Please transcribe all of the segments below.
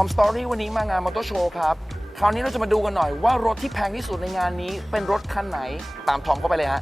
อมสตอรี่วันนี้มางานมอเตอร์โชว์ครับ คราวนี้เราจะมาดูกันหน่อยว่ารถที่แพงที่สุดในงานนี้เป็นรถคันไหน ตามทอมเข้าไปเลยฮะ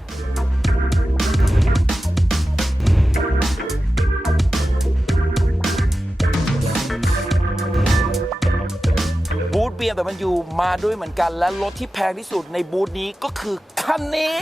BMW มาด้วยเหมือนกัน และรถที่แพงที่สุดในบูธนี้ก็คือคันนี้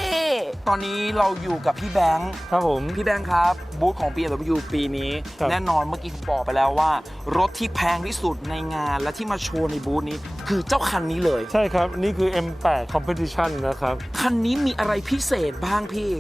ตอนนี้เราอยู่กับพี่แบงค์ครับผม พี่แบงค์ครับ บูธของ BMW ปีนี้ ครับ แน่นอนเมื่อกี้ผมบอกไปแล้วว่า รถที่แพงที่สุดในงานและที่มาโชว์ในบูธนี้ คือเจ้าคันนี้เลย ใช่ครับ นี่คือ M8 Competition นะครับ คันนี้มีอะไรพิเศษบ้างพี่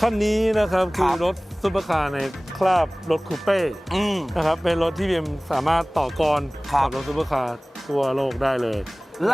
คันนี้นะครับครัคืบอรถซุปเปอร์คาร์ในคราบรถคูเป้อืม นะครับเป็นรถที่ BM สามารถต่อกรครับ กับรถซุปเปอร์คาร์ ทั่วโลกได้เลย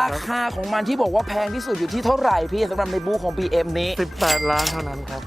ราคาของมันที่บอกว่าแพงที่สุดอยู่ที่เท่าไหร่พี่สำหรับในบูธของ BM นี้ 18 ล้านเท่านั้นครับ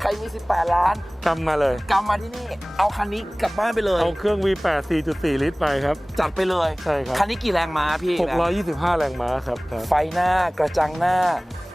ใครมี 18 ล้านกำมาเลยกำมาที่นี่ เอาคันนี้กลับบ้านไปเลย เอาเครื่อง V8 4.4 ลิตรไปครับ จัดไปเลยใช่ครับคันนี้กี่แรงม้าพี่625 แรงม้าครับครับไฟหน้ากระจังหน้า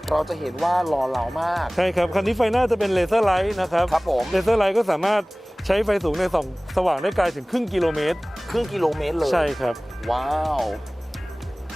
เราจะเห็นว่าหล่อเหลามาก ใช่ครับ คันนี้ไฟหน้าจะเป็นเลเซอร์ไลท์นะครับครับผมเลเซอร์ไลท์ก็สามารถ ใช้ไฟสูงในส่องสว่างได้ไกลถึงครึ่งกิโลเมตร ครึ่งกิโลเมตรเลย ใช่ครับ ว้าว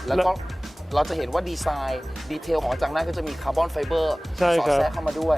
แล้วก็แล้วเราจะเห็นว่าดีไซน์ ดีเทลของกระจังหน้าก็จะมีคาร์บอนไฟเบอร์ใช่สอดครับ แทรกเข้ามาด้วย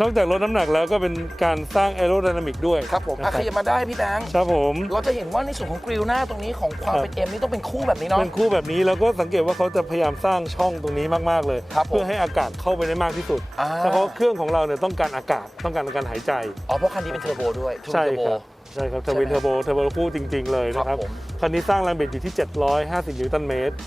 นอกจากลดน้ำหนักแล้วก็เป็นการสร้างแอโร d y นามิกด้วยครับผมนะอะขยับมาได้พี่แบงค์ครับผมเราจะเห็นว่าในส่วนของกริลหน้าตรงนี้ของความครับเป็นเอ็มนี่ต้องเป็นคู่แบบนี้เนาะ เป็นคู่แบบนี้แล้วก็สังเกตว่าเขาจะพยายามสร้างช่องตรงนี้มากๆเลย ครับผมเพื่อให้อากาศเข้าไปได้มากที่สุดอ่าเพราะเครื่องของเราเนี่ยต้องการอากาศต้องการการหายใจ อ๋อเพราะคันนี้เป็นเทอร์โบด้วยใช่เทอร์โบครับ ใช่ครับทใช่ไหมวินเทอร์โบเทอร์โบคู่จริง ๆ เลยนะคครัรับบผม คันนี้สร้างแรงบิดอยู่ที่ 750 นิวตันเมตร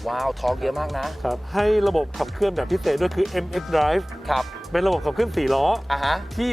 ว้าวทอร์กเยอะมากนะครับให้ระบบขับเคลื่อนแบบพิเศษด้วยคือ MX Drive ครับเป็นระบบขับเคลื่อน 4 ล้อ อะฮะที่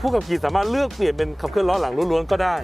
ผู้ขับขี่สามารถเลือกเปลี่ยนเป็นขับเคลื่อนล้อหลังล้วนๆก็ได้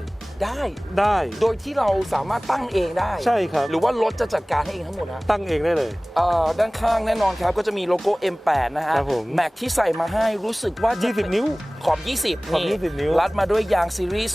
ได้ ได้ โดยที่เราสามารถตั้งเองได้ ใช่ครับ หรือว่ารถจะจัดการให้เองทั้งหมดนะตั้งเองได้เลย เอ่อด้านข้างแน่นอนครับก็จะมีโลโก้ M8 นะฮะครับผม แม็กที่ใส่มาให้รู้สึกว่าจะเป็20 นิ้ว ขอบ 20ขอบ20นิ้วรัดมาด้วยยางซีรีส์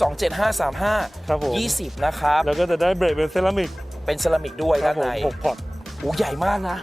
27535 ครับผม 20 นะครับ แล้วก็จะได้เบรกเป็นเซรามิกเป็นเซรามิกด้วยครัด้านผในม6พอร์ต โอ้ใหญ่มากนะ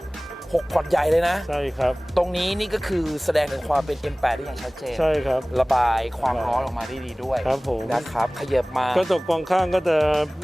6พอร์ตใหญ่เลยนะ ใช่ครับ ตรงนี้นี่ก็คือแสดงถึงความเป็น M8 ได้อย่างชัดเจน ใช่ครับ ระบายความร้อนออกมาได้ดีด้วยครับผม นะครับ ขยับมากระจกกองข้างก็จะ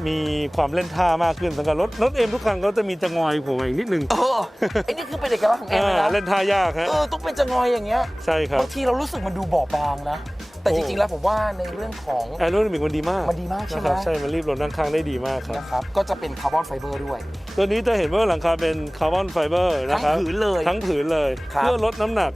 มีความเล่นท่ามากขึ้นสังกัดรถรถเอ็มทุกคันก็จะมีจะงอยผมมาอีกนิดนึงเออไอ้นี่คือเป็นเอกลักษณ์ของเอ็มเลยอ่านะเล่นท่ายากฮะเออต้องเป็นจะงอยอย่างเงี้ยใช่ครับบางทีเรารู้สึกมันดูบอบบางนะ แต่โอ้จริงๆแล้วผมว่าในเรื่องของ แอโร d y นามิกมันดีมากมันดีมากใช่ไหม นะครับใช่มันรีบลดด้านข้างได้ดีมากครับ นะครับก็จะเป็นคาร์บอนไฟเบอร์ด้วย ตัวนี้จะเห็นว่าหลังคาเป็นคาร์บอนไฟเบอร์นะทั้งครับ ผืนเลย ทั้งผืนเลย ครับเพื่อลดน้ำหนัก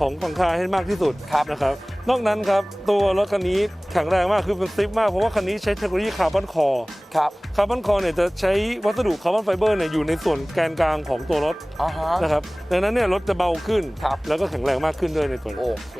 ของหลังคาให้มากที่สุดครับ นะครับ นอกนั้นครับ ตัวรถคันนี้แข็งแรงมากคือเป็นซิปมาก เพราะว่าคันนี้ใช้เทคโนโลยีคาร์บอนคอร์ครับคาร์บอนคอร์เนี่ยจะใช้วัสดุคาร์บอนไฟเบอร์เนี่ยอยู่ในส่วนแกนกลางของตัวรถอ่าฮะ นะครับดังนั้นเนี่ยรถจะเบาขึ้น ครับ แล้วก็แข็งแรงมากขึ้นด้วยในตัวนี้ โอเค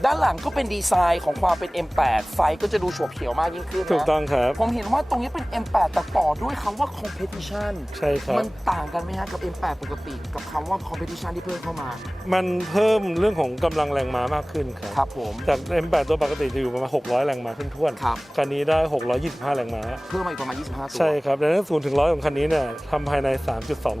ด้านหลังก็เป็นดีไซน์ของความเป็น M8 ไฟก็จะดูโฉบเฉี่ยวมากยิ่งขึ้นนะถูกต้องครับ ผมเห็นว่าตรงนี้เป็น M8 แต่ต่อด้วยคำว่า competition ใช่ครับ มันต่างกันไหมฮะกับ M8 ปกติ กับคำว่า competition ที่เพิ่มเข้ามา มันเพิ่มเรื่องของกำลังแรงม้ามากขึ้นครับ ครับผม จาก M8 ตัวปกติจะอยู่ประมาณ 600 แรงม้าขึ้นท้วนครับ คันนี้ได้ 625 แรงม้า เพิ่มมาอีกประมาณ 25 ตัวใช่ครับดังนั้นศูนย์ถึงร้อยของคันนี้เนี่ยทำภายใน 3.2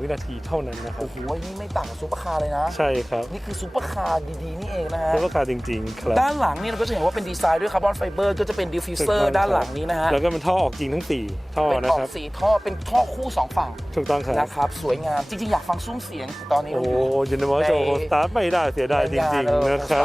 วินาทีเท่านั้นนะครับ โอ้โหนี่ไม่ต่างกับซูเปอร์คาร์เลยนะ ใช่ครับ นี่คือซูเปอร์คาร์ดีๆ นี่เองนะฮะราคาจริงๆครับด้านหลังนี่เราก็จะเห็นว่าเป็นดีไซน์ด้วยคาร์บอนไฟเบอร์ก็จะเป็นดิฟฟิวเซอถูกต้ร์องด้านหลังนี้นะฮะแล้วก็เป็นท่อออกจริงทั้ง 4 ท่อเป็นนะออครักบ สีท่อเป็นท่อคู่สองฝั่งถูกต้องครับ นะครับสวยงามจริงๆ อยากฟังซุ้มเสียงแต่ตอนนี้โอ้เราอยู่ ยูนิเวอร์โชว์ใน สตาร์ทไม่ได้เสียดายจริงเออๆนะครับ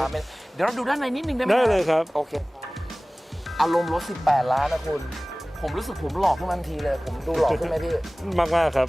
เดี๋ยวเราดูด้านในนิดนึงได้ไหมได้ฮะเลยครับ โอเค อารมณ์รถ 18 ล้านนะคุณ ผมรู้สึกผมหลอกขึ้นมาทันทีเลย ผมดูหลอกขึ้นไหมพี่ มาก ๆ ครับ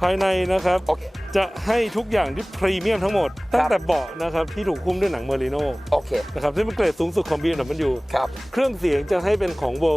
ภายในนะครับ โอเค จะให้ทุกอย่างที่พรีเมียมทั้งหมด ตั้งแต่เบาะนะครับที่ถูกหุ้มด้วยหนังเมอริโนโอเคนะครับที่เป็นเกรดสูงสุดของ BMW ครับ เครื่องเสียงจะให้เป็นของ v o l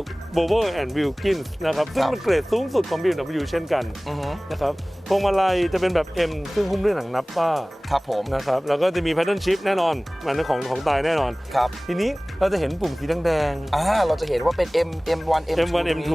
v o and Wilkins นะครับซึ่งครับ เป็นเกรดสูงสุดของ BMW เช่นกันอือฮึนะครับพวงมาลัยจะเป็นแบบ M ซึ่งหุ้มด้วยหนังนับป้าครับผมนะครับแล้วก็จะมี pattern shift แน่นอนมันเป็นของของตายแน่นอน ครับทีนี้เราจะเห็นปุ่มสีแดงอ่าเราจะเห็นว่าเป็น M M1 ๆ M2 M1 M2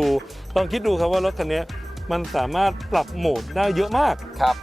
ลองคิดดูครับว่ารถคันนี้ มันสามารถปรับโหมดได้เยอะมากครับ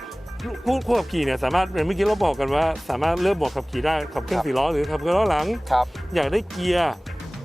ผู้ผู้ขับขี่เนี่ยสามารถอย่างเมื่อกี้เราบอกกันว่า สามารถเลือกโหมดขับขี่ได้ขับเคลื่อครันบ สี่ล้อหรือขับเคลื่อนล้อหลัง ครับ อยากได้เกียร์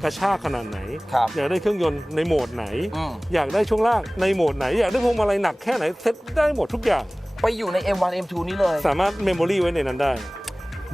กระชากขนาดไหน ครับ อยากได้เครื่องยนต์ในโหมดไหน อืมอยากได้ช่วงล่างในโหมดไหน อยากได้พวงมาลัยหนักแค่ไหนเซ็ตได้หมดทุกอย่าง ไปอยู่ใน M1 M2 นี้เลย สามารถเมมโมรีไว้ในนั้นได้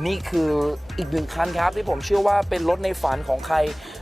นี่คืออีกหนึ่งคันครับที่ผมเชื่อว่าเป็นรถในฝันของใคร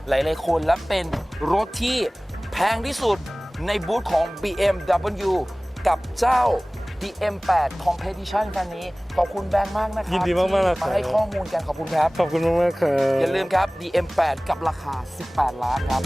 หลาย ๆ คน และเป็นรถที่แพแพงที่สุด ในบูธของ BMW กับเจ้า DM8 Competition คันนี้ ขอบคุณแบงค์มากนะครับยินดีมากๆเลยที่ครับมาให้ข้อมูลกันขอบคุณครับ ขอบคุณมากๆครับ อย่าลืมครับ DM8 กับราคา 18 ล้านครับ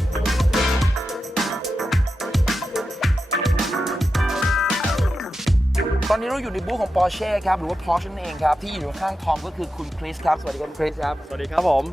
ตอนนี้เราอยู่ในบูธของ Porsche ครับ หรือว่า Porsche นั่นเองครับ ที่อยู่ข้างทอมก็คือคุณคริสครับ สวัสดีครับคุณคริสครับ สวัสดีครับผม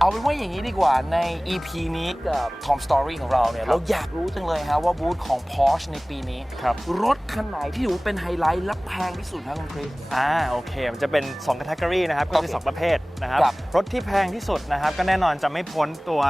เอาเป็นว่าอย่างนี้ดีกว่าใน EP นี้กับ Tom Story ของเราเนี่ยเราอยากรู้จังเลยฮะว่าบูธของ Porsche ในปีนี้ ครับรถคันไหนที่ถือว่าเป็นไฮไลท์และแพงที่สุดครับคุณคริส อ่าโอเค มันจะเป็น2 category นะครับก็คือโอเค2ประเภทนะครับ ครับรถที่แพงที่สุดนะครับ ก็แน่นอนจะไม่พ้นตัว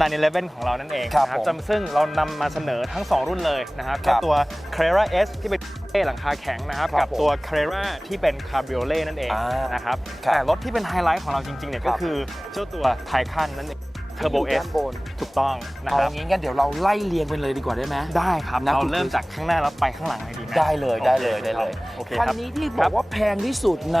911 ของเรานั่นเองครับนะผมจำซึ่งเรานำมาเสนอทั้ง 2 รุ่นเลยนะครับครัก็บตัว Carrera S ที่เป็น หลังคาแข็งนะครับ ครับกับตัว Carrera ที่เป็น Cabriolet นั่นเองอ่านนะครับ ครับแต่รถที่เป็นไฮไลท์ของเราจริงๆเนี่ยครัก็บ คือเจ้าตัว Taycan นั่นเอง Turbo ที่อยู่ S ด้านบนถูกต้องนะเอาคอรับย่างนี้กันเดี๋ยวเราไล่เรียงไปเลยดีกว่าได้ไหม ได้ครับ นะ เราคุณเริ่มจากข้างหน้าแล้วไปข้างหลังเลยดีไหมได้เลยได้เลยได้เลยโอเคคันครับ นี้ที่บครัอกบว่าแพงที่สุดใน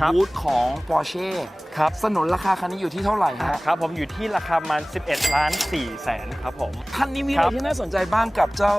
ครับ บูธของ Porsche ครับสนนราคาคันนี้อยู่ที่เท่าไหร่ฮะ ครับผมอยู่ที่ราคาประมาณ11 ล้าน4แสนครับผม คันนี้มีคอะรัไรบ ที่น่าสนใจบ้างกับเจ้า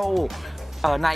เอ่อ911ใน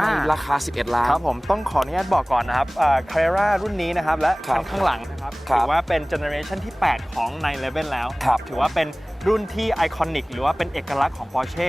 อ่า ราคา 11 ล้าน ครับผมต้องขออนุญาตบอกก่อนนะครับคาร่ารุ่นนี้นะครับ และครับคันข้างหลังนะครับ ครับถือว่าเป็นเจเนอเรชันที่ 8 ของ911แล้ว ครับถือว่าเป็นรุ่นที่ไอคอนิกหรือว่าเป็นเอกลักษณ์ของ Porsche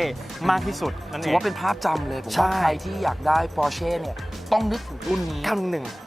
มากที่สุดนั่นเอง ถือว่าเป็นภาพจำเลย ผมใช่ว่าใครที่อยากได้ Porsche เนี่ย ต้องนึกถึงรุ่นนี้ 91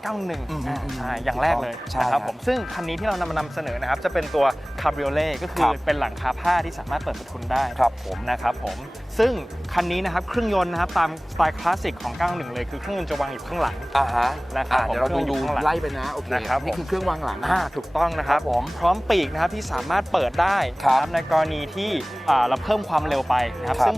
91อืมอ่าอืมใช่อย่างแรกเลยใช่นะครับครับผมซึ่งคันนี้ที่เรานำมานำเสนอนะครับ จะเป็นตัว Cabriolet ก็คืครัอบ เป็นหลังคาผ้าที่สามารถเปิดประทุนได้ ครับผม นะครับผมซึ่งคันนี้นะครับเครื่องยนต์นะครับตามสไตล์คลาสสิกของ 91 เลยคือเครื่องยนต์จะวางอยู่ข้างหลัง อ่าฮะนะครับอ่าเดี๋ยวเราผมดูเครื่องอยู่ข้างหลังไล่ไปนะโอเคนะครับนี่ผมคือเครื่องวางหลังนะ อ่าถูกต้องนะครับครับผมพร้อมปีกนะครับที่สามารถเปิดได้ครับนะในกรณีที่อ่าเราเพิ่มความเร็วไปนะครับครับ ซึ่ง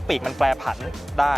ปีกมันแปรผันได้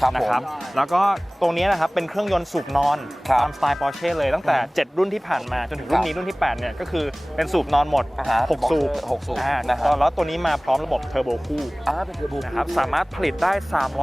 ครับนะผมครับแล้วก็ตรงนี้นะครับเป็นเครื่องยนต์สูบนอนครับตามสไตล์ Porsche เลยตั้งแต่ 7 รุ่นที่ผ่านมาจนถึงรุ่ครันบนี้รุ่นที่ 8 เนี่ยก็คือเป็นสูบนอนหมด อ่าฮะ6 สูบหกสูบอ่านะฮะ แล้วตัวนี้มาพร้อมระบบเทอร์โบคู่อ่าเป็นเทอร์โบนะครับสามารถผลิตได้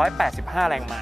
385 แรงม้า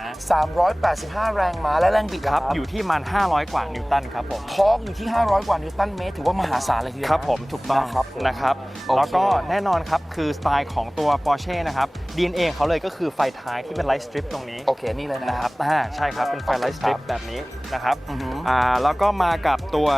385 แรงม้าและแรงบิดครับอยู่ที่มัน 500 กว่านิวตันครับผม ทอร์กอยู่ที่ 500 กว่านิวตันเมตรถือว่ามหาศาลเลยทีเดียวครับนะผมถูกต้องนะครับผมนะครับโอเคแล้วก็แน่นอนครับคือสไตล์ของตัว Porsche นะครับ DNA เขาเลยก็คือไฟท้ายที่เป็นไลท์สตริปตรงนี้ โอเคนี่เลยนะนะคครัรับ บอ่าใช่ครับ เป็นไฟไลท์สตริปแบบนี้นะครับอือหืออ่าแล้วก็มากับตัว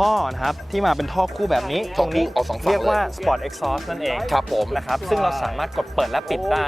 ท่อนะครับที่มาเป็นท่อคู่แบบนี้ท่ตอรงคู่นี้เอาสองฝั่งเรียกว่าเลย Sport Exhaust นั่นเองครับผม นะครับซึ่งเราสามารถกดเปิดและปิดได้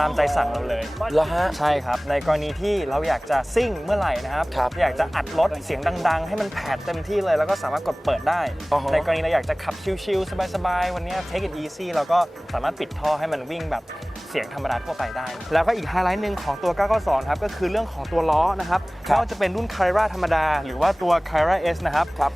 ตามใจสั่งเราเลย แล้วฮะ ใช่ครับ ในกรณีที่เราอยากจะซิ่งเมื่อไหร่นะครับ ครับอยากจะอัดรถเสียงดัง ๆ ให้มันแผดเต็มที่เลย แล้วก็สามารถกดเปิดได้ อ่าฮะ ในกรณีเราอยากจะขับชิลๆสบายๆ วันนี้ take it easy เราก็สามารถปิดท่อให้มันวิ่งแบบเสียงธรรมดาทั่วไปได้ แล้วก็อีกไฮไลท์หนึ่งของตัว 992 ครับ ก็คือเรื่องของตัวล้อนะครับครับ ไม่ว่าจะเป็นรุ่น Carrera ธรรมดา หรือว่าตัว Carrera S นะครับครับ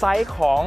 ไซส์ของ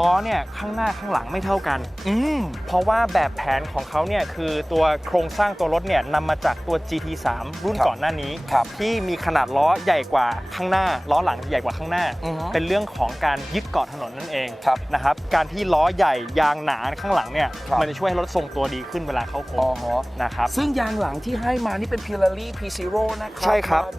ล้อเนี่ยข้างหน้าข้างหลังไม่เท่ากัน อืมเพราะว่าแบบแผนของเขาเนี่ยคือตัวโครงสร้างตัวรถเนี่ยนำมาจากตัว GT3 รุ่นครับก่อนหน้านี้ครับที่มีขนาดล้อใหญ่กว่าข้างหน้า ล้อหลังใหญ่กว่าข้างหน้าอือฮึเป็นเรื่องของการยึดเกาะถนนนั่นเองครับนะครับการที่ล้อใหญ่ยางหนาข้างหลังเนี่ยครับมันจะช่วยให้รถทรงตัวดีขึ้นเวลาเข้าโค้อ๋องฮะนะครับซึ่งยางหลังที่ให้มานี่เป็น Pirelli P0 นะครับใช่ครับมา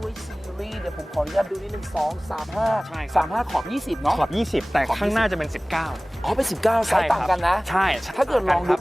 ด้วยซี รีส์เดี๋ยวผมขออนุญาตดูนิดนึง2 3 5ใช่ครับ3 5ขอบ20เนาะ ขอบ 20 แต่ขอบ ข้างหน้าจะเป็น 19อ๋อเป็น19ไซส์ต่างกันนะ ใช่ใช่ถ้าเกิดลองดู ครับ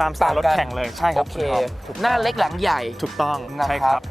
ตามสไตล์รถแข่งเลยใช่คโอรับเค ณทอมถูกหน้าเล็กหลังใหญ่ ถูกต้องนะครับ ใช่ครับ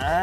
อ่า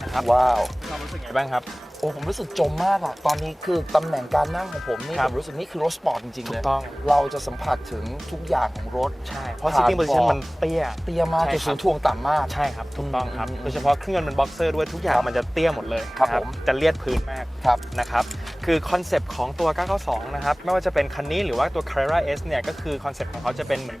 นะครับว้าว ความรู้สึกไงบ้างครับ โอ้ผมรู้สึกจมมากอะตอนนี้คือตำแหน่งการนั่งของผมนี่ครัผบมรู้สึกนี่คือรถสปอร์ตจริงๆถูเลกยต้องเราจะสัมผัสถึงทุกอย่างของรถ ใช่เพราะผ่าน sitting position เบาะมันเตี้ย เตี้ยมากใช่จุดครัศูบนย์ทวงต่ำมาก ใช่ครับถูกต้องครับอืมโดยเฉพาะเครื่องยนต์เป็นบ็อกเซอร์ด้วยทุกอย่างครับมันจะเตี้ยหมดเลยครับนะผม จะเลียดพื้นมาก ครับ นะครับ คือคอนเซปต์ของตัว 992 นะครับ ไม่ว่าจะเป็นคันนี้หรือว่าตัว Carrera S เนี่ย ก็คือคอนเซปต์ของเขาจะเป็นเหมือน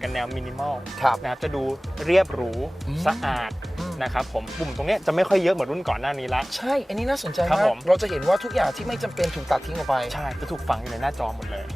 กันแนวมินิมอลครับ นะครับ จะดูเรียบหรู อืม สะอาด อืม นะครับผมปุ่มตรงเนี้ยจะไม่ค่อยเยอะเหมือนรุ่นก่อนหน้านี้ละ ใช่ อันนี้น่าสนใจครับมากผม เราจะเห็นว่าทุกอย่างที่ไม่จำเป็นถูกตัดทิ้งออกไป ใช่จะถูกฝังอยู่ในหน้าจอหมดเลย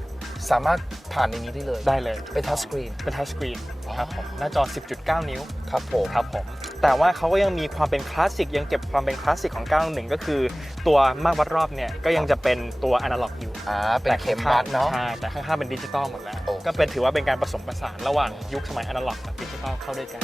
สามารถผ่านในนี้ได้เลย ได้เลยเป็นทัชสกรีน เป็นทัชสกรีนครับผมหน้าจอ 10.9 นิ้ว ครับผม ครับผมแต่ว่าเขาก็ยังมีความเป็นคลาสสิกยังเก็บความเป็นคลาสสิกของ 91 ก็คือ ตัวมากวัดรอบเนี่ยก็ยังจะเป็นตัวอนาล็อกอยู่อ่า เป็นเข็มวัดเนาะ ใช่แต่ข้างๆเป็นดิจิตอลหมดแล้ว โอเค ก็เป็นถือว่าเป็นการผสมผสานระหว่างยุคสมัยอนาล็อกกับดิจิตอลเข้าด้วยกัน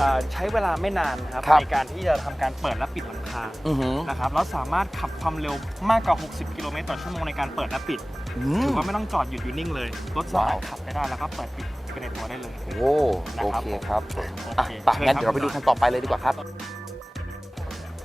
อ่าใช้เวลาไม่นานนะครับครับ ในการที่จะทำการเปิดและปิดหลังคคาอือหือนะครับแล้วสามารถขับความเร็วมากกว่า 60 กิโลเมตรต่อชั่วโมงในการเปิดและปิดอืม ถือว่าไม่ต้องจอดหยุดอยู่นิ่งเลยรถสามารถว้าว ขับไปได้แล้วก็เปิดปิดไปในตัวได้เลย โอ้นะโอครับเคครับโออะเคไปะงั้นเชิญครับเดี๋ยวเราไปดูคันต่อไปเลยดีกว่าครับ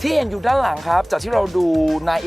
ที่เห็นอยู่ด้านหลังครับ จากที่เราดู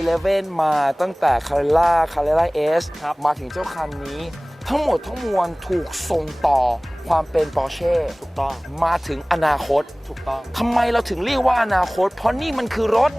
911 มาตั้งแต่ c a r r e r a c a r r e r a S ครับ มาถึงเจ้าคันนี้ ทั้งหมดทั้งมวลถูกส่งต่อ ความเป็น Porsche ถูกต้อง มาถึงอนาคตถูกต้องทำไมเราถึงเรียกว่าอนาคต เพราะนี่มันคือรถ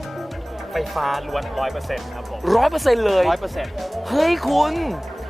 ไฟฟ้าล้วน100%ครับผม100%เลย100%เฮ้ยคุณ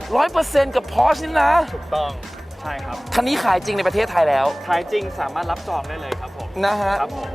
100%กับ Porsche นี่นะถูกต้องใช่ครับคันนี้ขายจริงในประเทศไทยแล้ว ขายจริงสามารถรับจองได้เลยครับผมนะฮะครับผม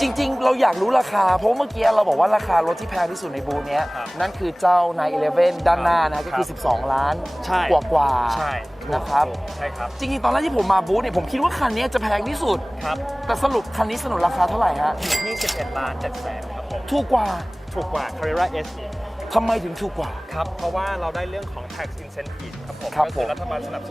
จริง ๆ เราอยากรู้ราคา เพราะเมื่อกี้เราบอกว่าราคารถที่แพงที่สุดในบูธเนี้ยครับนั่นคือเจ้า911ด้านหน้านะครับก็คือ12 ล้านใช่ กว่ากว่าๆใช่ถูกนะครับ ถูกใช่ครับจริง ๆ ตอนแรกที่ผมมาบูธเนี่ยผมคิดว่าคันนี้จะแพงที่สุด ครับแต่สรุปคันนี้สนุนราคาเท่าไหร่ฮะ อยู่ที่ 11ล้าน7แสนครับผมถูกกว่า ถูกกว่า Carrera S อีก ทำไมถึงถูกกว่า ครับ เพราะว่าเราได้เรื่องของ tax incentive ครับผมครับก็ผคืมอรัฐบาลสนับส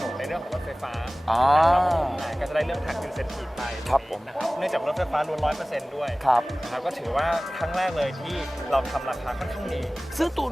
นุนในเรื่องของรถไฟฟ้าอ่านะครับผมอ่าก็จะได้เรื่อง tax incentive ไปครับผม นะครับเนื่องจากรถไฟฟ้าล้วน100%ด้วยครับ นะครับก็ถือว่าครั้งแรกเลยที่เราทำราคาค่อนข้างดีซึ่งตัว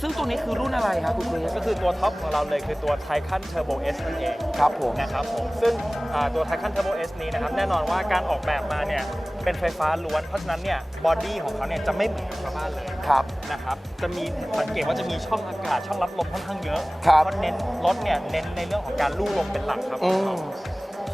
ซึ่งตัวนี้คือรุ่นอะไรครับคุณคริสก็คือตัวท็อปของเราเลยคือตัว Taycan Turbo S นั่นเองครับผมนะครับผมซึ่งอ่าตัว Taycan Turbo S นี้นะครับแน่นอนว่าการออกแบบมาเนี่ยเป็นไฟฟ้าล้วนเพราะฉะนั้นเนี่ยบอดี้ของเขาเนี่ยจะไม่เหมือนกับชาวบ้านเลยครับนะครับจะมีสังเกตว่าจะมีช่องอากาศช่องรับลมค่อนข้างเยอะครับ เพราะเน้นรถเนี่ยเน้นในเรื่องของการลู่ลมเป็นหลักครับ อืม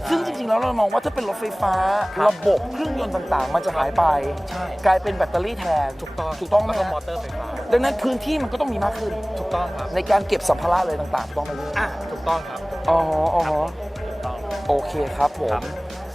ซึ่งจริงๆ แล้วเรามองว่าถ้าเป็นรถไฟฟ้าครับระบบเครื่องยนต์ต่างๆ มันจะหายไป ใช่ กลายเป็นแบตเตอรี่แทน ถูกต้องถูกต้องไหมแล้วก็ฮะมอเตอร์ไฟฟ้า ดังนั้นพื้นที่มันก็ต้องมีมากขึ้น ถูกต้องครับ ในการเก็บสัมภาระอะไรต่างๆถูกต้องไหมพี่อะ ถูกต้องครับ อ๋ออ๋อครับผมถูกต้อง โอเคครับผมครับ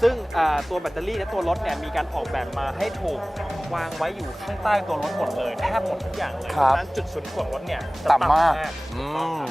ซึ่งอ่าตัวแบตเตอรี่และตัวรถเนี่ยมีการออกแบบมาให้ถูกวางไว้อยู่ข้างใต้ตัวรถหมดเลยแทบหมดทุกอย่างเลยครับ เพาะฉะนั้นจุดศูนย์ถ่วงรถเนี่ยจะต่ำมากถูอืกต้องมครับ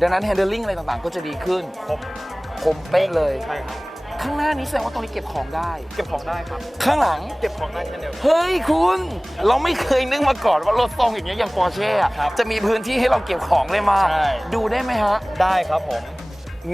ดังนั้น handling อะไรต่างๆ ก็จะดีขึ้น ครบค มเป๊ะเลย ใช่ครับ ข้างหน้านี้แสดงว่าตรงนี้เก็บของได้ เก็บของได้ครับ ข้างหลัง เก็บของได้เช่นเดียวกัน เฮ้ยคุณ เราไม่เคยนึกมาก่อนว่ารถทรงอย่างเงี้ยอย่างปอร์เช่อะครับจะมีพื้นที่ให้เราเก็บของเลยมา ใช่ ดูได้ไหมฮะ ได้ครับผม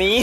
นี้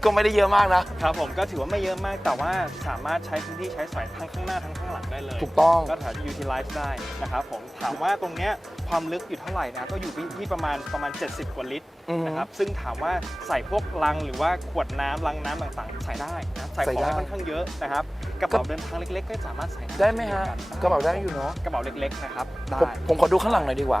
ก็ไม่ได้เยอะมากนะ ครับผมก็ถือว่าไม่เยอะมากแต่ว่าสามารถใช้พื้นที่ใช้สอยทั้งข้างหน้าทั้งข้างหลังได้เลยถูกต้อง ก็ถือว่า utilize ได้นะครับผมถามว่าตรงเนี้ยความลึกอยู่เท่าไหร่นะก็อยู่ที่ประมาณประมาณ 70 กว่าลิตรอือฮึนะครับซึ่งถามว่าใส่พวกลังหรือว่าขวดน้ำลังน้ำต่างๆ ใส่ได้นะใส่ใส่ของได้ ได้ค่อนข้างเยอะนะครับกระเป๋าเดินทางเล็กๆ ก็สามารถใส่ได้ไหมฮะเช่นกระเป๋าได้อยู่เนาะกระเป๋าเล็กๆนะครับได้ ผมผมขอดูข้างหลังหน่อยดีกว่า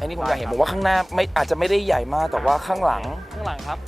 อันนี้ผมอยากเห็นได้ผมว่าข้างหน้าไม่อาจจะไม่ได้ใหญ่มากแต่ว่าข้างหลัง ข้างหลังครับ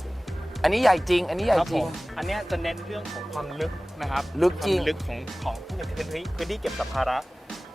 อันนี้ใหญ่จริง อันนี้ใหญ่ครับจริผงมอันเนี้ยจะเน้นเรื่องของความลึกนะครับลึกจริง ความลึกของของพื้นที่พื้นที่เก็บสัมภาระ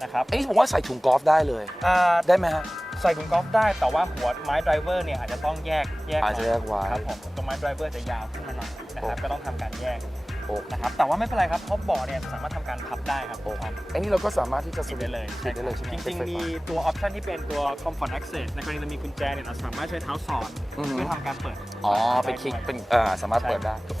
นะครับอันนี้ผมว่าใส่ถุงกอล์ฟได้เลย อ่าได้ไหมฮะ ใส่ถุงกอล์ฟได้แต่ว่าหัวไม้ไดรเวอร์เนี่ยอาจจะต้องแยกแยกอาจจะแยกไว้ครับผมตัวไม้ไดรเวอร์จะยาวขึ้นมาหน่อยนะครับโอ้ ก็ต้องทำการแยก โอ้นะครับแต่ว่าไม่เป็นไรครับเพราะเบาะเนี่ยสามารถทำการพับได้ครับโอ้ครับ อันนี้เราก็สามารถที่จะสปิดวิตได้เลยปิดได้เลยใช่ไหมจริง ๆ มีตัวออปชันที่เป็นตัว Comfort Access ในกรณีเรามีกุญแจเนี่ยเราสามารถใช้เท้าสอดอือฮึเพื่อทำการเปิดอ๋อเป็นคลิกเป็นอ่าสามารถเปิดได้ ถูก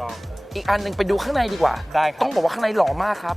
ต้อง อีกอันหนึ่งไปดูข้างในดีกว่า ได้ครับ ต้องบอกว่าข้างในหล่อมากครับ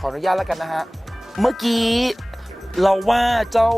ขออนุญาตแล้วกันนะฮะ เมื่อกี้เราว่าเจ้า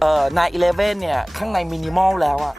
เอ่อนายอีเลฟเว่นเนี่ย ข้างในมินิมอลแล้วอะ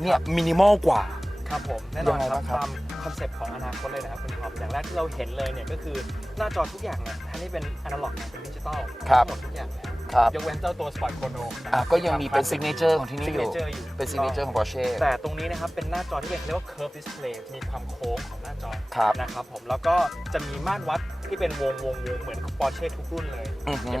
เนี่ยมินิมอลกว่า ครับผมแน่นอนยังไงครับบ้างครับตาม คอนเซปต์ของอนาคตเลยนะครับคุณท็อปอย่างแรกที่เราเห็นเลยเนี่ยก็คือหน้าจอทุกอย่างเนี่ยแทนที่เป็นอนาล็อกเนี่ยเป็นดิจิตอลครับ หมดทุกอย่างแล้วครับยกเว้นเจ้าตัว Sport Chrono อะก็ยังมีเป็นซิกเนเจอร์ของที่นี่อยู่ Signature อยู่ เป็นซิกเนเจอร์ของ Porsche แต่ตรงนี้นะครับ เป็นหน้าจอที่เป็นเรียกว่า curve display มีความโค้งของหน้าจอครับ นะครับผมแล้วก็จะมีมาตรวัด ที่เป็นวงวงวงเหมือน Porsche ทุกรุ่นเลยอือฮึ เก็บ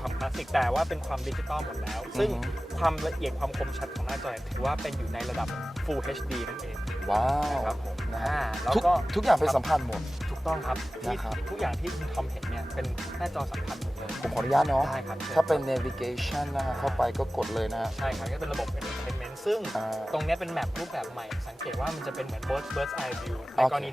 ความคลาสสิกแต่ว่าเป็นความดิจิตอลหมดแล้ว ซึ่งอือฮึความละเอียดความคมชัดของหน้าจอเนี่ยถือว่าเป็นอยู่ในระดับ Full HD นั่นเองว้าวนะครับผมนะอ่าฮะแล้วทุกก็ ทุกอย่างเป็นสัมพันธ์หมด ถูกต้องครับที่นะครับ ทุกอย่างที่คุณทอมเห็นเนี่ยเป็นหน้าจอสัมผัสหมดเลยผมขออนุญาตเนาะ ได้ครับชิญถ้าเป็น navigation นะฮะเข้าไปก็กดเลยนะฮะ ใช่ครับก็เป็นระบบ entertainment ซึ่งอ่าตรงเนี้ยเป็นแมปรูปแบบใหม่ สังเกตว่ามันจะเป็นเหมือน bird bird's eye view ในโอเคกรณี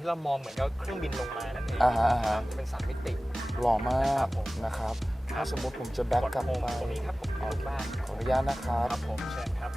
ที่เรามองเหมือนกับเครื่องบินลงมานั่นเองอ่าฮะอ่าฮะ จะเป็นสามมิติ หล่อมาครักบผมนะครับครับถ้าสมมติผมจะแบ็กกดกลับโฮมไป ตรงนี้ครับผมรูปบ้านขออนุญาตนะครับครับผมเชิญครับ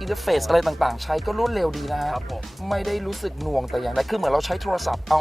อินเทอร์เฟซอะไรต่างๆ ใช้ก็รวดเร็วดีนะฮะครับผม ไม่ได้รู้สึกหน่วงแต่อย่างใดคือเหมือนเราใช้โทรศัพท์เอา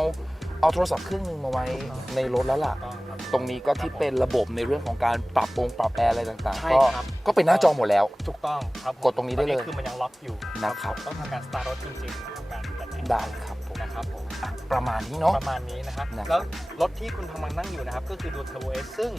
เอาโทรศัพท์เครื่องหนึงมาไว้ในรถแล้วล่ะต้องครับ ตรงนี้ก็ที่เป็นระบบในเรื่องของการปรับปรุงปรับแอร์อะไรต่างใช่ๆ ก็ครับ ก็เป็นหน้าจอหมดแล้ว ถูกต้องครับผมกดตรงนี้ได้เลยคือมันยังล็อกอยู่นะครับต้องทำการสตาร์ทรถจริงๆทำการจัดแอร์ได้ครับผมนะครับผม อะประมาณนี้เนาะ ประมาณนี้นะครับ นะครับ แล้วรถที่คุณกำลังนั่งอยู่นะครับ ก็คือตัว Turbo S ซึ่ง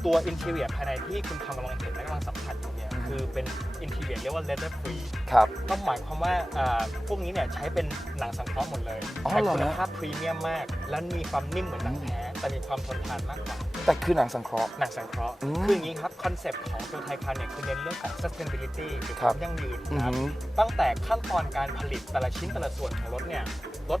ตัวอินเท i รียภายในที่คุณทำกำลังเห็นและกำลังสัมผัสอยู่เนี่ยอืม คือเป็นอินเท i รียเรียกว่า leather free ครับ ก็หมายความว่าอ่าพวกนี้เนี่ยใช้เป็นหนังสังเคราะห์หมดเลยอ๋อแต่เหรอคุณภาพพรีเมียมมาก และมีความนิ่มเหมือนหนังอืมแท้แต่มีความทนทานมากกว่า แต่คือหนังสังเคราะห์ หนังสังเคราะห์ อืมคืออย่างนี้ครับ คอนเซปต์ของตัวไทยคันเนี่ยคือเน้นเรื่องของ sustainability หรือคครับวามยั่งยืนอือนะครับหือตั้งแต่ขั้นตอนการผลิตแต่ละชิ้นแต่ละส่วนของรถเนี่ย รถ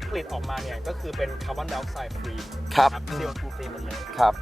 ผลิตออกมาเนี่ยก็คือเป็นคาร์บอนไดออกไซด์ฟรีครับ CO2 ฟรีหมดเลย ครับ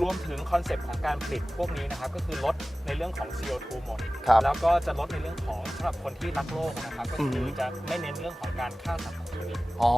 รวมถึงคอนเซปต์ของการผลิตพวกนี้นะครับก็คือลดในเรื่องของ CO2 หมด ครับ แล้วก็จะลดในเรื่องของสำหรับคนที่รักโลกนะครับ ก็คือมจะไม่เน้นเรื่องของการฆ่าสัตว์ของชีวิตอ๋อ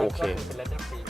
โอเคก็คือเป็น leather free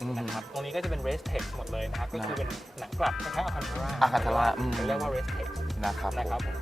อืม นะครับตรงนี้ก็จะเป็น race tex หมดเลยนะครับ ก็คือเป็นหนังกลับคล้ายๆอาคันทาร่า Alcantara อืม เรียกว่า race tex นะครับนะครับผม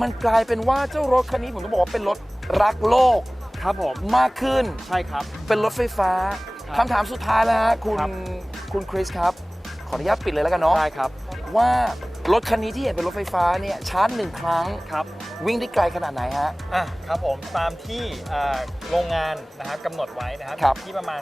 มันกลายเป็นว่าเจ้ารถคันนี้ผมต้องบอกว่าเป็นรถรักโลกครับผมมากขึ้น ใช่ครับ เป็นรถไฟฟ้าครับคำถามสุดท้ายแล้วฮะคุณครับ คุณคริสครับ ขออนุญาตปิดเลยแล้วกันเนาะได้ครับว่า รถคันนี้ที่เห็นเป็นรถไฟฟ้าเนี่ยชาร์จหนึ่งครั้ง ครับ วิ่งได้ไกลขนาดไหนฮะ อะครับผมตามที่อ่าโรงงานนะครับกำหนดไว้นะครับครับ ที่ประมาณ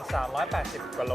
380กว่าโล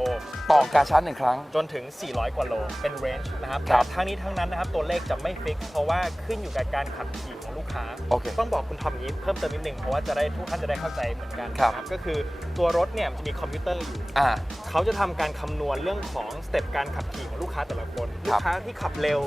ต่อการชาร์จหนึ่งครั้ง จนถึง 400 กว่าโล เป็นเรนจ์นะครับครับแต่ทั้งนี้ทั้งนั้นนะครับ ตัวเลขจะไม่ฟิก เพราะว่าขึ้นอยู่กับการขับขี่ของลูกค้า โอเคต้องบอกคุณทอมอย่างนี้เพิ่มเติมนิดนึง เพราะว่าจะได้ทุกท่านจะได้เข้าใจเหมือนกันครับ นะก็คือตัวรถเนี่ยมันจะมีคอมพิวเตอร์อยู่ อ่า เขาจะทำการคำนวณเรื่องของสเต็ปการขับขี่ของลูกค้าแต่ละคนคลูรับกค้าที่ขับเร็ว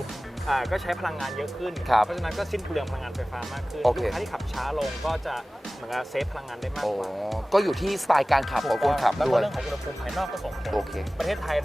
อ่าก็ใช้พลังงานเยอะขึ้น ครับเพราะฉะนั้นก็สิ้นเปลืองพลังงานไฟฟ้ามากขึ้นโอเค ลูกค้าที่ขับช้าลงก็จะเหมือนกับเซฟพลังงานได้มากโอ้กว่าก็อยู่ที่สไตล์การขับของคนขับแล้วด้ก็วย เรื่องของอุณหภูมิภายนอกก็ส่งผล โอเค ประเทศไทย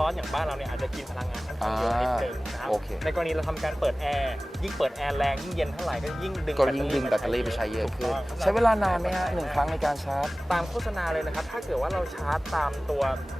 ร้อนๆอย่างบ้านเราเนี่ยอาจจะกินพลังงานค่อนข้างเยอะนิดนึงนะครับ โอเค ในกรณีเราทำการเปิดแอร์ยิ่งเปิดแอร์แรงยิ่งเย็นเท่าไหร่ก็ยิ่งดึงก็ยิ่งดึงแบตเตอรี่ไปใช้เยอะขึ้นถูกต้องใช้เวลานานไหมฮะหนึ่งครั้งในการชาร์จ ตามโฆษณาเลยนะครับ ถ้าเกิดว่าเราชาร์จตามตัวเ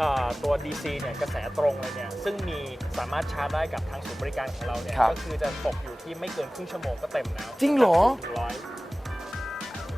อ่อตัว DC เนี่ยกระแสตรงเลยเนี่ยซึ่งมีสามารถชาร์จได้กับทางศูนย์บริการของเราเนี่ยครับก็คือจะตกอยู่ที่ไม่เกินครึ่งชั่วโมงก็เต็มแล้วจริงเหรอ ถึงร้อย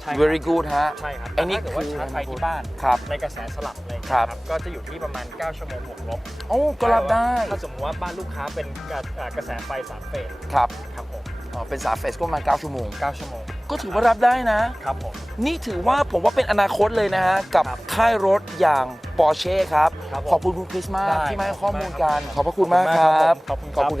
ใช่ครับ very good ฮะ ใช่ครับไอ้นี่แต่ถ้าเกิดว่าคือชาร์จไฟที่บ้าน ครับ ในกระแสสลับเลยครับ ก็จะอยู่ที่ประมาณ 9 ชั่วโมงบวกลบโอ้ก็รับได้ถ้าสมมติว่าบ้านลูกค้าเป็นกระอ่ากระแสไฟสามเฟสครับครับผมอ๋อเป็นสามเฟสก็ประมาณ9ชั่วโมง 9 ชั่วโมง ก็ถือว่ารับได้นะ ครับผม นี่ถือว่าผมว่าเป็นอนาคตเลยนะฮะ กับครับค่ายรถอย่าง Porsche ครับ ครับผมขอบคุณคุณคริสมากได้ที่มาให้ข้อมูลกันขขออบบพคุระคุณณมากมากคครัรับบผมขอบคุณครับขอบคุณ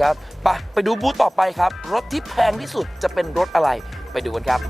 ครับไปไปดูบูธต่อไปครับ รถที่แพงที่สุดจะเป็นรถอะไร ไปดูกันครับ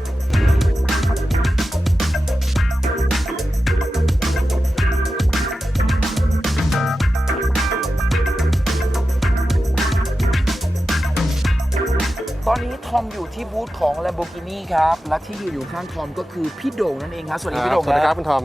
ตอนนี้ทอมอยู่ที่บูธของ Lamborghini ครับ และที่ยืนอยู่ข้างทอมก็คือพี่โด่งนั่นเองครับ สวัสดีพี่โด่งสวัสดีครับนะคุณทอม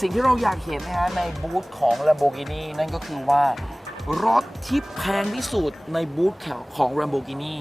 สิ่งที่เราอยากเห็นนะฮะในบูธของ Lamborghini นั่นก็คือว่ารถที่แพงที่สุดในบูธของ Lamborghini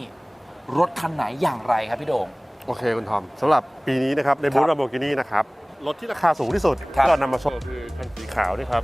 รถคันไหนอย่างไรครับพี่โด่ง โอเคคุณทอมสำหรับปีนี้นะครับในบูคธรับลาโบกินี่นะครับรถที่ราคาสูงที่สุดครับที่เรานำมาโชว์คือคันสีขาวนี่ครับ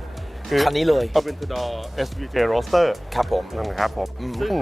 คือคันนี้เลย Aventador SVJ Roadster ครับผมนั่นนะครับผมอืมซึ่ง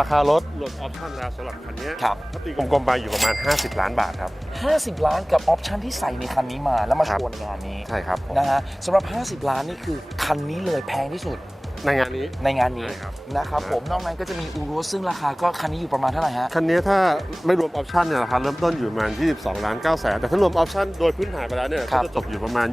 ราคารถ รวมออปชั่นแล้วสำหรับคันเนี้ยครับ ถ้าตีกลมๆไปอยู่ประมาณ 50 ล้านบาทครับ 50 ล้านกับออปชันที่ใส่ในคันนี้มาแล้วมาครัโชบว์ในงานนี้ใช่ครับผมนะฮะสำหรับ 50 ล้านนี่คือคันนี้เลยแพงที่สุด ในงานนี้ ในงานนี้ใช่ครับ นะครับผมนอกนั้นก็จะมีอูรุซึ่งราคาก็คันนี้อยู่ประมาณเท่าไหร่ฮะ คันนี้ถ้าไม่รวมออปชั่นเนี่ยราคาเริ่มต้นอยู่ประมาณ 22 ล้าน9แสนแต่ถ้ารวมออปชั่นโดยพื้นฐานไปแล้วเนี่ยครัก็บ จะจบอยู่ประมาณ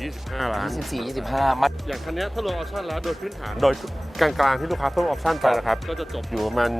24-25 ล้าน 24 25มาอย่างคันเนี้ยถ้ารวมออปชั่นแล้วโดยพื้นฐาน โดยกลางๆที่ลูกค้าเพิ่มออปชั่นไปนะครับ ก็จะจบอยู่ประมาณ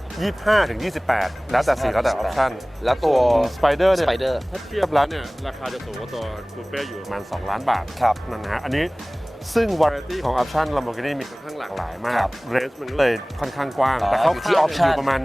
25ถึง28 แล้วแต่สีแล้วแต่ออปชั่นแล้วตัว สไปเดอร์เนี่ย Spider ถ้าเทียบแล้วเนี่ยราคาจะสูงกว่าตัวคูเป้อยู่ประมาณ 2 ล้านบาทครับ นั่นนะฮะอันนี้ ซึ่งวาไรตี้ของออปชั่น Lamborghini มีค่อนข้างหลากหลายมาครักบเรสมันก็เลยค่อนข้างกว้างอ่าแต่เขาอยู่ที่ที่ option อยู่ประมาณ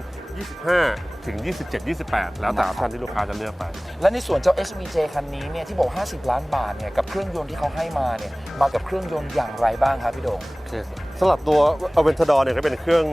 25 ถึง 27 28 แล้วแต่ออปชั่นที่ลูกค้าจะเลือกไป และในส่วนเจ้า SVJ คันนี้เนี่ยที่บอก 50 ล้านบาทเนี่ยกับเครื่องยนต์ที่เขาให้มาเนี่ยมากับเครื่องยนต์อย่างไรบ้างครับพี่โด่งโอเค สำหรับตัว Aventador เนี่ยก็เป็นเครื่อง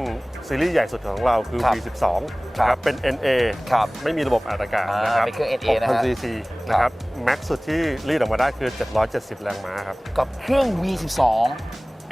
ซีรีส์ใหญ่สุดของเราคือ ครับ V12 ครับนะครับเป็น NA ครับ ไม่มีระบบอัดอากาศอ่านะครับเป็นเครื่อง NA นะฮะ 6,000 cc นะครับแม็กซ์สุดที่รีดออกมาได้คือ 770 แรงม้าครับ กับเครื่อง V12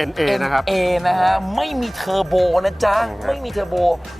NA นะครับ NA นะฮะ ไม่มีเทอร์โบนะจ๊ะอืมครับ ไม่มีเทอร์โบ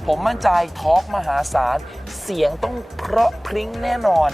ผมมั่นใจทอร์กมหาศาล เสียงต้องเพราะพริ้งแน่นอน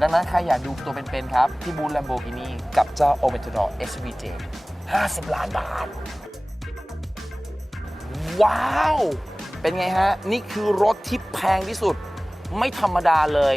ดังนั้นใครอยากดูตัวเป็นๆครับ ที่บูธ Lamborghini กับเจ้า Aventador SVJ 50 ล้านบาท ว้าว เป็นไงฮะ นี่คือรถที่แพงที่สุด ไม่ธรรมดาเลย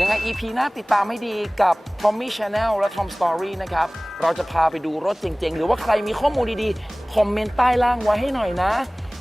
ยังไง EP หน้าติดตามให้ดีกับ Tommy Channel และ Tom Story นะครับ เราจะพาไปดูรถเจ๋งๆ หรือว่าใครมีข้อมูลดีๆ คอมเมนต์ใต้ล่างไว้ให้หน่อยนะ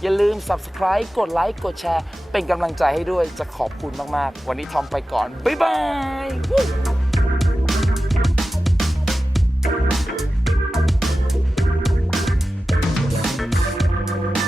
อย่าลืม subscribe กดไลค์กดแชร์ เป็นกำลังใจให้ด้วยจะขอบคุณมากๆ วันนี้ทอมไปก่อน บ๊ายบาย